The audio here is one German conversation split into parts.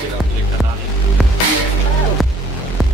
Geht auf den Kanarien?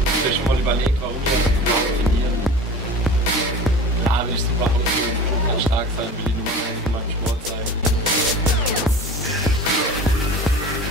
Ich habe schon mal überlegt, warum wir überhaupt trainieren. Ja, will ich super aussehen, super stark sein, will die Nummer 1 in meinem Sport sein.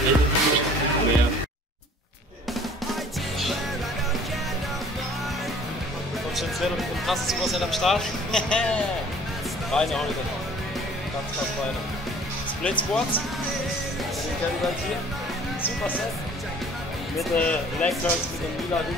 Training ist nicht mehr. Konzentriert und mit dem krassen Superset am Start. Beine heute. Ganz krass Beine. Split Squats. Den kennen wir hier. Superset. Mit äh, Leg Turns mit dem lila Rücken.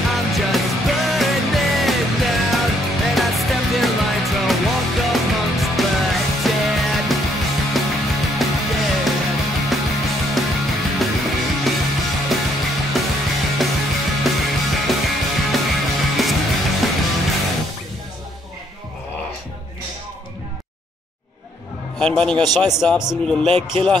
Einbeiniger Scheiß, der absolute Leg Killer.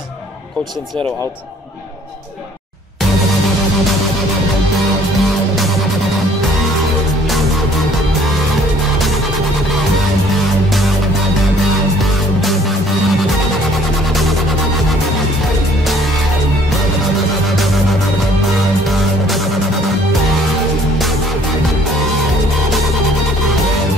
Coach Sincero out.